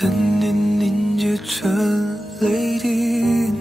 思念凝结成泪滴，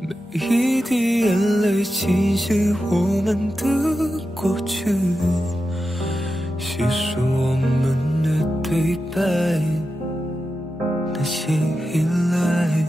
每一滴眼泪清晰我们的过去，细数我们的对白，那些依赖，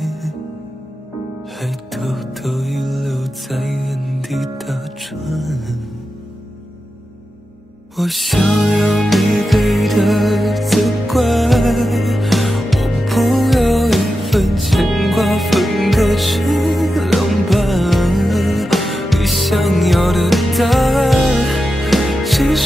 还偷偷遗留在原地打转。我想要。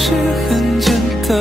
是很简单，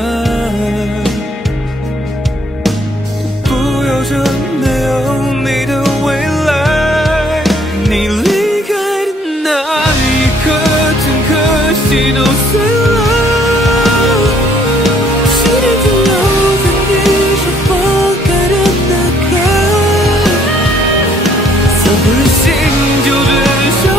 不要这。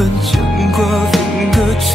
分牵挂分割成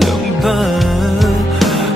两半，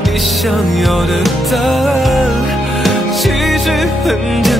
你想要的答案其实很简单。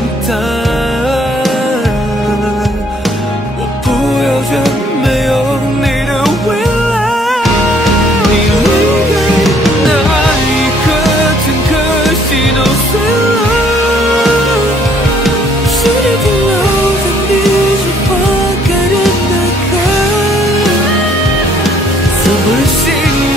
我不心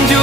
就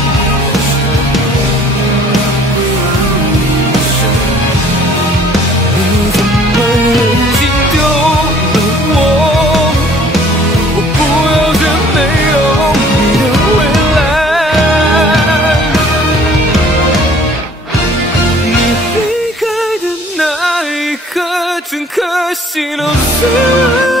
cause she knows